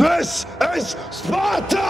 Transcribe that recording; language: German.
Es is Sparta!